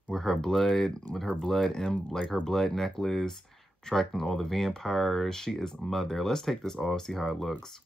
with her blood, with her blood and like her blood necklace attracting all the vampires. She is mother. Let's take this off, see how it looks.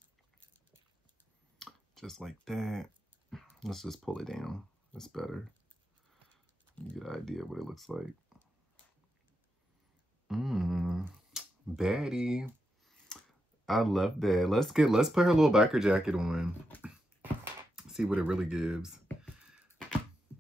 Just like that. Let's just pull it down. That's better. You get an idea what it looks like. Mmm. Baddie. I love that. Let's get let's put her little biker jacket on. See what it really gives.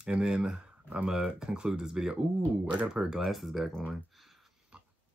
And then I'm gonna conclude this video. Ooh, I gotta put her glasses back on.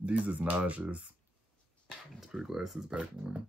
These is nauseous. Let's put glasses back on.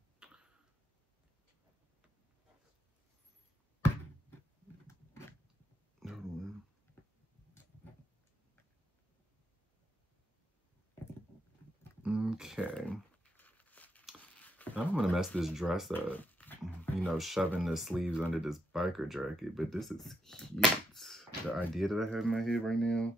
Okay. I'm gonna mess this dress up. you know, shoving the sleeves under this biker jacket, but this is cute. The idea that I have in my head right now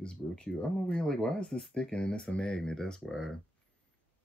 is real cute. I'm over here like, why is this sticking and it's a magnet? That's why.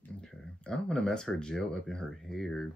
Okay. I don't want to mess her gel up in her hair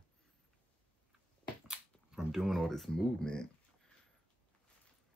from doing all this movement.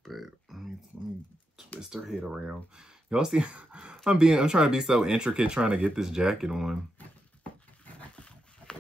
But let me, let me twist her head around. Y'all see, I'm being, I'm trying to be so intricate trying to get this jacket on.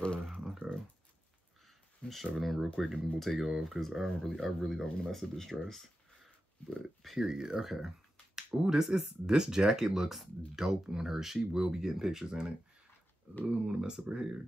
Uh, okay. Let's shove it on real quick and we'll take it off because I don't really, I really don't want to mess up this dress. But period. Okay. Ooh, this is, this jacket looks dope on her. She will be getting pictures in it. Ooh, I don't want to mess up her hair.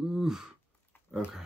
Ooh. Okay.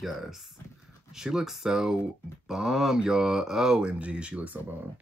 Yes. She looks so bomb, y'all. OMG, she looks so bomb.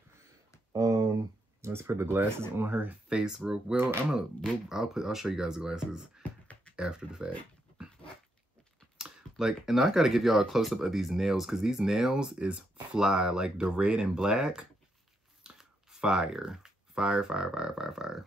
Um, let's put the glasses on her face real well. I'm gonna we'll, I'll put I'll show you guys the glasses after the fact. Like, and I gotta give y'all a close-up of these nails because these nails is fly. Like the red and black. Fire. Fire, fire, fire, fire, fire.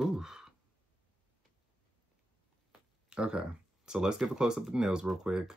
Ooh. Okay. So let's give a close-up of the nails real quick.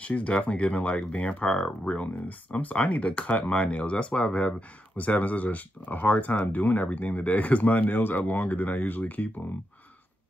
She's definitely giving like vampire realness. I'm so, I need to cut my nails. That's why I've have, was having such a, a hard time doing everything today because my nails are longer than I usually keep them.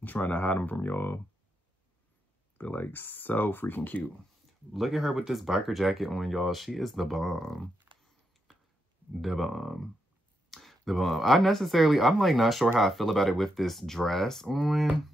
I'm trying to hide them from y'all. They're like so freaking cute. Look at her with this biker jacket on, y'all. She is the bomb. The bomb. The bomb. I necessarily, I'm like not sure how I feel about it with this dress on.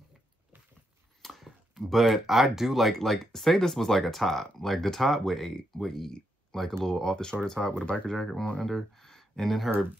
But I do like, like, say this was like a top. Like the top would eat, would eat. Like a little off the shoulder top with a biker jacket on under. And then her,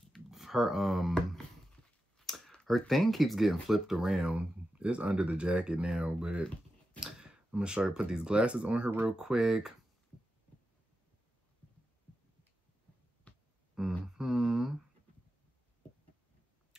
her, um, her thing keeps getting flipped around. It's under the jacket now, but I'm gonna her, put these glasses on her real quick. Mm-hmm.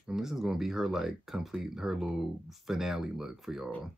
And this is gonna be her like complete, her little finale look for y'all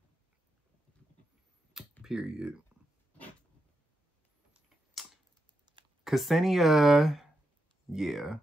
period. Ksenia, yeah.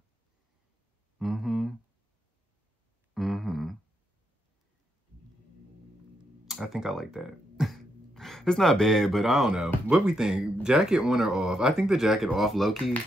Mm-hmm. Mm-hmm. I think I like that. it's not bad, but I don't know. What we think? Jacket on or off? I think the jacket off low-key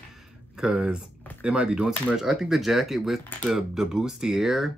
because it might be doing too much. I think the jacket with the, the bustier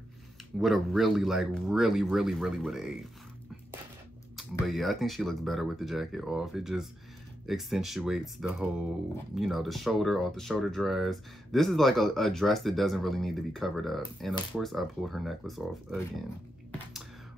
would have really, like, really, really, really would have. But yeah, I think she looks better with the jacket off. It just accentuates the whole, you know, the shoulder off the shoulder dress. This is like a, a dress that doesn't really need to be covered up. And of course, I pulled her necklace off again.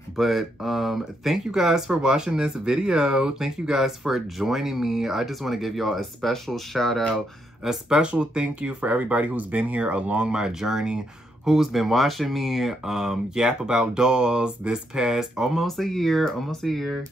But um, thank you guys for watching this video. Thank you guys for joining me. I just want to give y'all a special shout out, a special thank you for everybody who's been here along my journey who's been watching me um, yap about dolls this past almost a year, almost a year.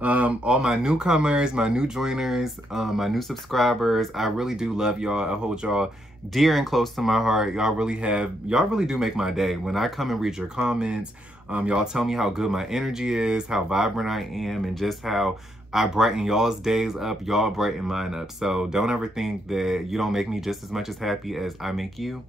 Um, all my newcomers, my new joiners, um, my new subscribers, I really do love y'all. I hold y'all dear and close to my heart. Y'all really have, y'all really do make my day. When I come and read your comments, um, y'all tell me how good my energy is, how vibrant I am, and just how I brighten y'all's days up, y'all brighten mine up. So don't ever think that you don't make me just as much as happy as I make you.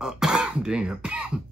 Uh, damn.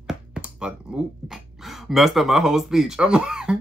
but messed up my whole speech. I'm like,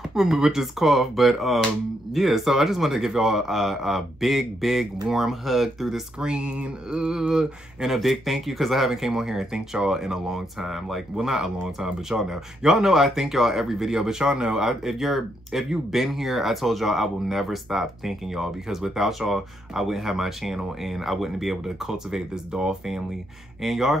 with this cough. But um, yeah, so I just wanted to give y'all a, a, big, big warm hug through the screen. Uh, and a big thank you because I haven't came on here and thanked y'all in a long time. Like, well, not a long time, but y'all know. Y'all know I thank y'all every video, but y'all know I, if you're if you've been here, I told y'all I will never stop thanking y'all because without y'all, I wouldn't have my channel and I wouldn't be able to cultivate this doll family. And y'all are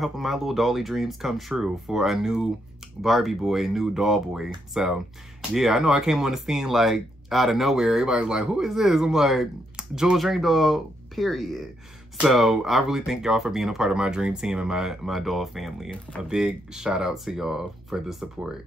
helping my little dolly dreams come true for a new Barbie boy, new doll boy. So yeah, I know I came on the scene like out of nowhere. Everybody's like, who is this? I'm like, Jul Dream Doll, period. So I really thank y'all for being a part of my dream team and my, my doll family. A big shout out to y'all for the support.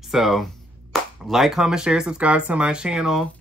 So like, comment, share, subscribe to my channel.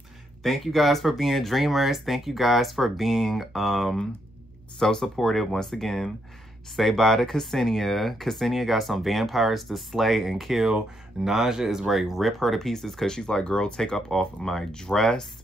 Thank you guys for being dreamers. Thank you guys for being um, so supportive once again. Say bye to Ksenia. Ksenia got some vampires to slay and kill. Naja is ready rip her to pieces because she's like, girl, take up off my dress.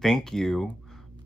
Thank you.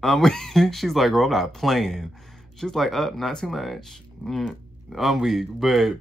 Um, she's like, girl, I'm not playing. She's like, up, uh, not too much. Mm. I'm weak, but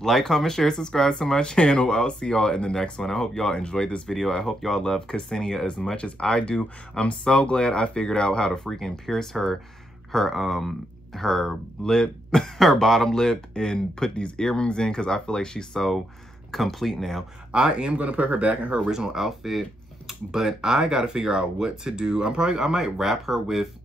like, comment, share, subscribe to my channel. I'll see y'all in the next one. I hope y'all enjoyed this video. I hope y'all love Ksenia as much as I do. I'm so glad I figured out how to freaking pierce her, her, um, her lip, her bottom lip and put these earrings in because I feel like she's so complete now. I am going to put her back in her original outfit, but I got to figure out what to do. I'm probably, I might wrap her with,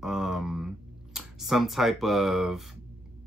um, some type of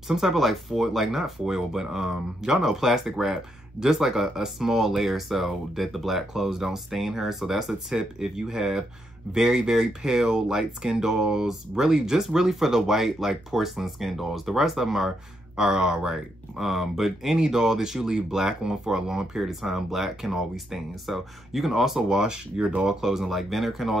some type of like foil, like not foil, but um, y'all know plastic wrap, just like a, a small layer so that the black clothes don't stain her. So that's a tip if you have very, very pale, light skin dolls, really just really for the white, like porcelain skin dolls. The rest of them are, are all right. Um, but any doll that you leave black on for a long period of time, black can always stain. So you can also wash your doll clothes and like vinegar and all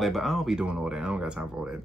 that, but I don't be doing all that. I don't got time for all that.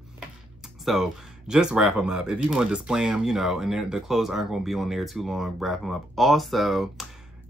So just wrap them up. If you want to display them, you know, and the clothes aren't going to be on there too long, wrap them up. Also,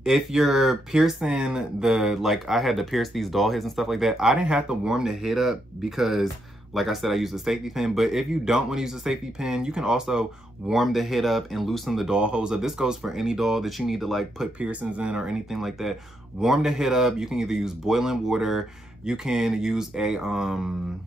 if you're piercing the, like I had to pierce these doll heads and stuff like that, I didn't have to warm the head up because like I said, I use a safety pin, but if you don't want to use a safety pin, you can also warm the head up and loosen the doll hose up. This goes for any doll that you need to like put piercings in or anything like that. Warm the head up. You can either use boiling water. You can use a, um,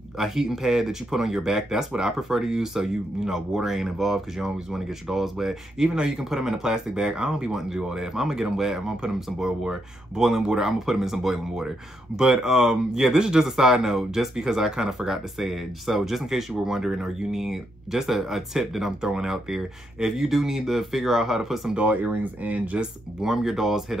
a heating pad that you put on your back. That's what I prefer to use. So you, you know, water ain't involved because you always want to get your dolls wet. Even though you can put them in a plastic bag, I don't be wanting to do all that. If I'm gonna get them wet, I'm gonna put them in some boiling water, boiling water, I'm gonna put them in some boiling water. But um, yeah, this is just a side note, just because I kind of forgot to say it. So just in case you were wondering, or you need just a, a tip that I'm throwing out there. If you do need to figure out how to put some doll earrings in, just warm your doll's head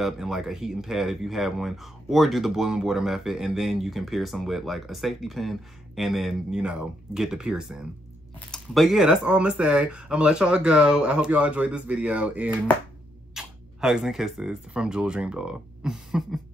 up in like a heating pad if you have one, or do the boiling water method, and then you can pierce them with like a safety pin and then, you know, get the piercing. But yeah, that's all I'm gonna say. I'm gonna let y'all go. I hope y'all enjoyed this video and hugs and kisses from Jul Dream Doll.